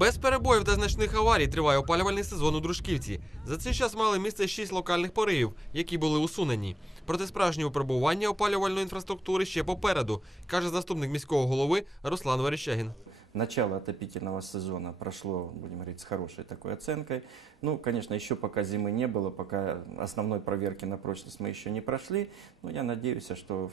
Без перебоїв та значних аварій триває опалювальний сезон у Дружківці. За цей час мали місце шість локальних поривів, які були усунені. Проте справжнє випробування опалювальної інфраструктури ще попереду, каже заступник міського голови Руслан Верещагін. Начало отопительного сезона прошло, будем говорить, с хорошей такой оценкой. Ну, конечно, еще пока зимы не было, пока основной проверки на прочность мы еще не прошли, но я надеюсь, что в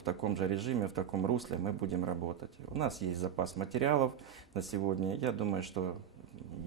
таком же режиме, в таком русле мы будем работать. У нас есть запас материалов на сегодня. Я думаю, что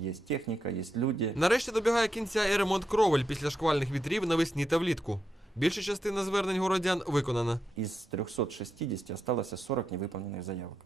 есть техніка, є люди. Нарешті добігає кінця і ремонт кровель після шквальних вітрів навесні та влітку. Більша частина звернень городян виконана. Із 360 залишилося 40 невиповнених заявок.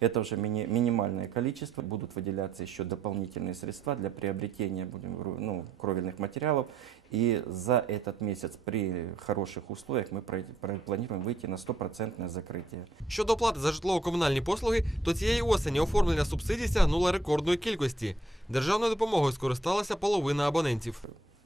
Это уже мини- минимальное количество. Будут выделяться еще дополнительные средства для приобретения будем, говорю, ну, кровельных материалов. И за этот месяц при хороших условиях мы про- про- планируем выйти на стопроцентное закрытие. Щодо оплати за житлово-комунальні послуги, то цієї осені оформлення субсидій сягнуло рекордної кількості. Державною допомогою скористалася половина абонентів.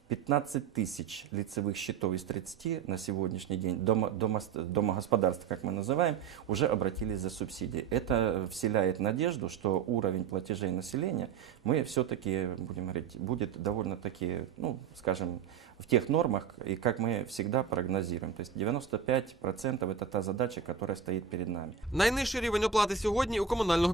15 тысяч лицевых счетов из 30 на сегодняшний день дома, дома, домогосподарств, как мы называем, уже обратились за субсидией. Это вселяет надежду, что уровень платежей населения мы все-таки, будем говорить, будет довольно-таки, ну, скажем, в тех нормах, и как мы всегда прогнозируем. То есть 95% это та задача, которая стоит перед нами. Найнижчий рівень оплати сьогодні у комунального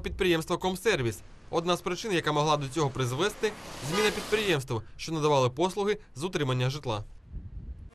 підприємства Комсервіс. Одна з причин, яка могла до цього призвести, зміна підприємств, що надавали послуги з утримання житла.